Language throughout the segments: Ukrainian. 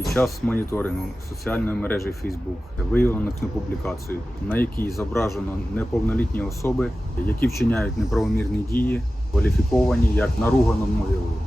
Під час моніторингу соціальної мережі Facebook виявлено публікацію, на якій зображено неповнолітні особи, які вчиняють неправомірні дії, кваліфіковані як наругано могилою.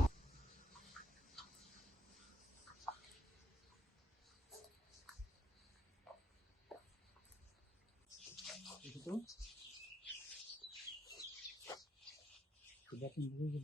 Куда там было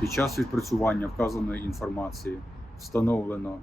Під час відпрацювання вказаної інформації встановлено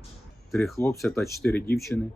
три хлопця та чотири дівчини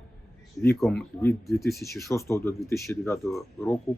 віком від 2006 до 2009 року.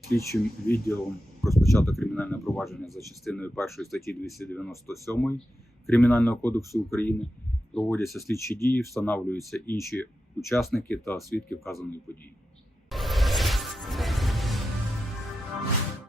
Слідчим відділом розпочато кримінальне провадження за частиною першої статті 297 Кримінального кодексу України проводяться слідчі дії, встановлюються інші учасники та свідки вказаної події.